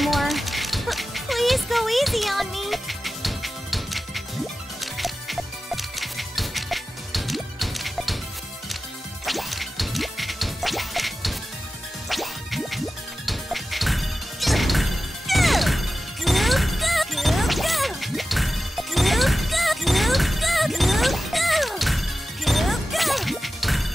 P please go easy on me.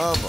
Oh boy.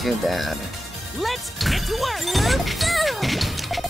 Too bad. Let's get to work.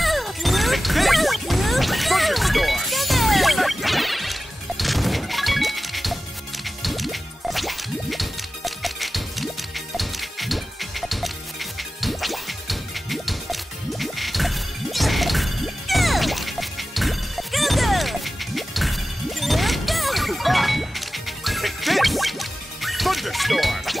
Thunderstorm!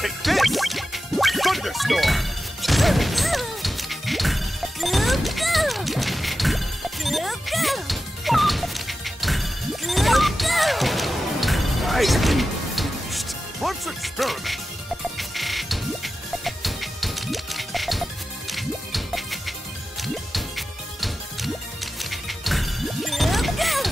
Take this! Thunderstorm! I. Let's experiment.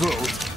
those.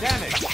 damage.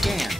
Scan.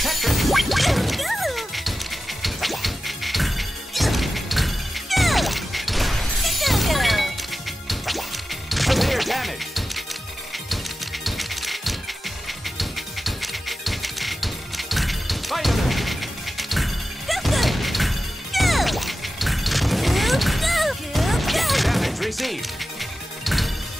Tactic.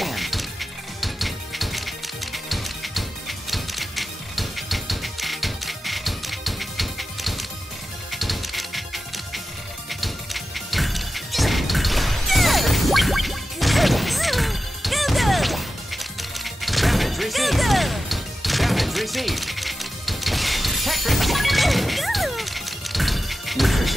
can.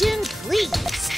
Attention, please!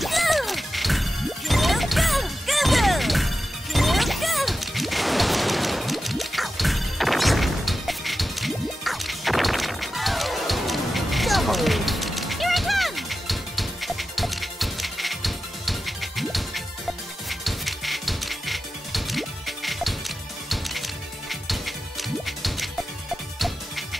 Go!